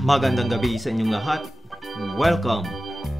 Magandang gabi sa inyong lahat. Welcome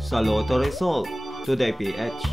sa Lotto Result Today PH.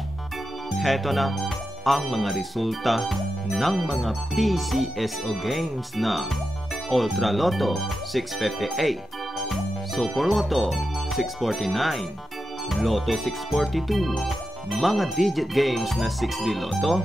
Heto na ang mga resulta ng mga PCSO games na Ultra Lotto 658, Super Lotto 649, Lotto 642, mga digit games na 6D Lotto,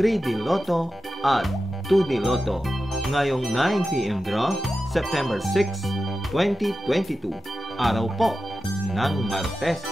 3D Lotto at 2D Lotto ngayong 9pm draw September 6, 2022, araw po ng Martes.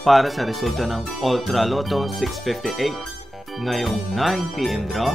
Para sa resulta ng Ultra Lotto 658 ngayong 9pm draw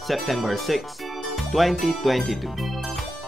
September 6, 2022.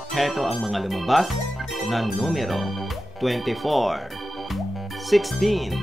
Heto ang mga lumabas na numero 24, 16,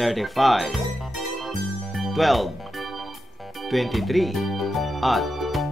35, 12, 23, at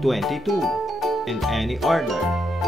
22 in any order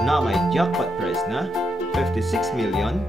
na may jackpot price na 56 million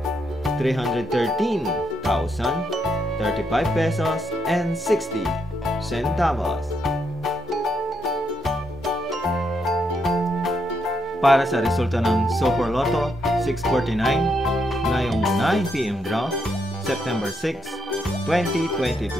313,035 pesos and 60 centavos. Para sa resulta ng Super Lotto 649 ngayong 9pm draw September 6, 2022.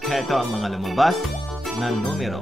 Heto ang mga lumabas na numero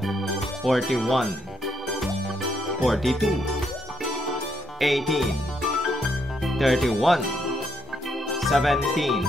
41, 42, 18, 31, 17,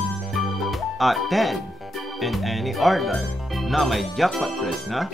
at 10 in any order na may jackpot prize na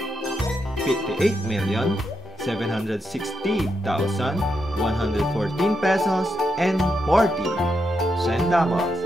58 million 760,114 pesos and 40 centavos.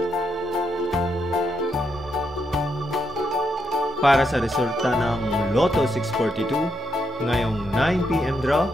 Para sa resulta ng Lotto 642 ngayong 9pm draw,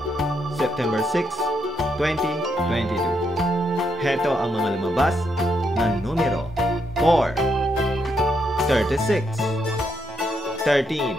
September 6, 2022. Heto ang mga lumabas na numero 4, 36, 13,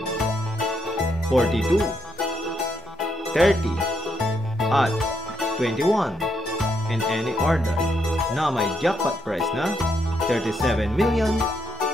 42, 30, at 21 in any order na may jackpot price na 37 million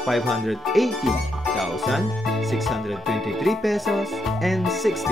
580,623 pesos and 60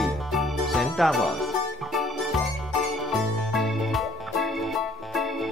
centavos.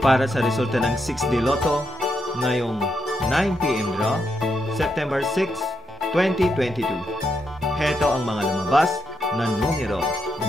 Para sa resulta ng 6D Lotto ngayong 9pm draw, September 6, 2022. Heto ang mga lumabas na numero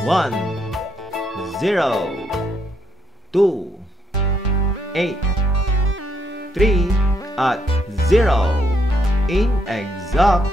1, 0, 2, 8, 3, at 0 in exact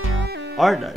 order.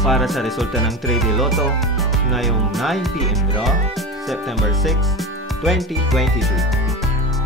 Para sa resulta ng 3D Lotto ngayong 9pm draw, September 6, 2022.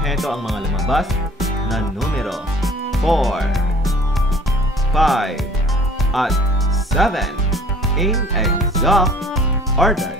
Heto ang mga lumabas na numero 4, 5, at 7 in exact order.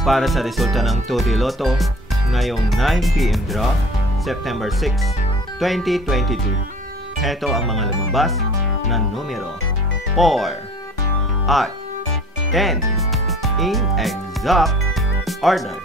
Para sa resulta ng 2D Lotto ngayong 9pm draw, September 6, 2022. Heto ang mga lumabas na numero 4 at 10 in exact order.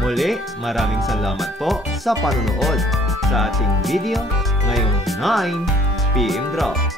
Muli, maraming salamat po sa panonood sa ating video ngayong 9 PM Draw.